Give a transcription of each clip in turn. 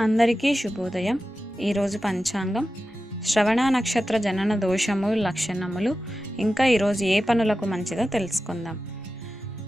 అందరికీ శుభోదయం. ఈరోజు పంచాంగం. శ్రవణ నక్షత్ర జనన దోషము లక్షణములు. ఇంకా ఈరోజు ఏ పనులకు మంచిదో తెలుసుకుందాం.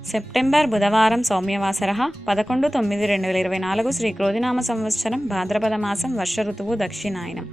సెప్టెంబర్ బుధవారం సౌమ్యవాసర పదకొండు తొమ్మిది రెండు వేల ఇరవై నాలుగు శ్రీ క్రోధినామ సంవత్సరం భాద్రపద మాసం వర్ష ఋతువు దక్షిణాయనం.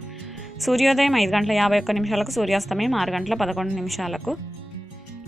సూర్యోదయం ఐదు గంటల యాభై ఒక్క నిమిషాలకు సూర్యాస్తమయం ఆరు గంటల పదకొండు నిమిషాలకు.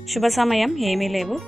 శుభ సమయం ఏమీ లేవు.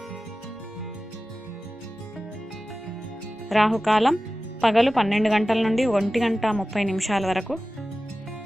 రాహుకాలం పగలు పన్నెండు గంటల నుండి ఒంటి గంట ముప్పై నిమిషాల వరకు.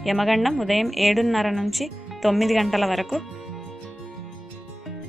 యమగండం ఉదయం ఏడున్నర నుంచి తొమ్మిది గంటల వరకు.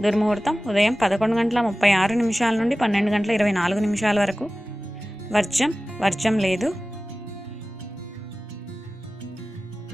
దుర్ముహూర్తం ఉదయం పదకొండు గంటల ముప్పై ఆరు నిమిషాల నుండి పన్నెండు గంటల ఇరవై నాలుగు నిమిషాల వరకు. వర్జం వర్జం లేదు.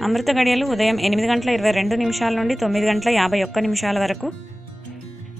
అమృత గడియలు ఉదయం ఎనిమిది గంటల ఇరవై రెండు నిమిషాల నుండి తొమ్మిది గంటల యాభై ఒక్క నిమిషాల వరకు.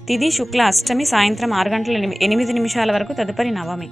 తిది శుక్ల అష్టమి సాయంత్రం ఆరు గంటల ఎనిమిది నిమిషాల వరకు తదుపరి నవమి.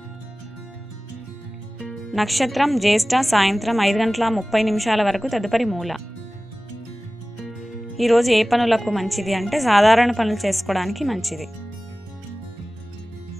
నక్షత్రం జ్యేష్ఠ సాయంత్రం ఐదు గంటల ముప్పై నిమిషాల వరకు తదుపరి మూల. ఈరోజు ఏ పనులకు మంచిది అంటే సాధారణ పనులు చేసుకోవడానికి మంచిది.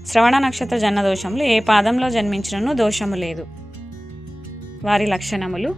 శ్రవణ నక్షత్ర జన్న దోషములు ఏ పాదంలో జన్మించినను దోషము లేదు. వారి లక్షణములు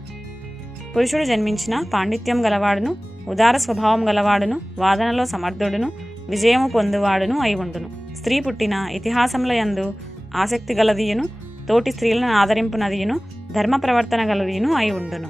పురుషుడు జన్మించిన పాండిత్యం గలవాడును ఉదార స్వభావం గలవాడును వాదనలో సమర్థుడును విజయము పొందువాడును అయి ఉండును. స్త్రీ పుట్టిన ఇతిహాసముల యందు ఆసక్తి గలదియును తోటి స్త్రీలను ఆదరింపునదియును ధర్మ ప్రవర్తన గలదియును అయి ఉండును.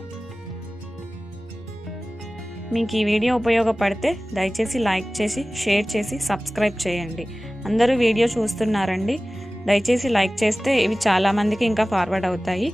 మీకు ఈ వీడియో ఉపయోగపడితే దయచేసి లైక్ చేసి షేర్ చేసి సబ్స్క్రైబ్ చేయండి. అందరూ వీడియో చూస్తున్నారండి. దయచేసి లైక్ చేస్తే ఇవి చాలామందికి ఇంకా ఫార్వర్డ్ అవుతాయి.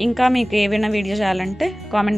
ఇంకా మీకు ఏవైనా వీడియో చేయాలంటే కామెంట్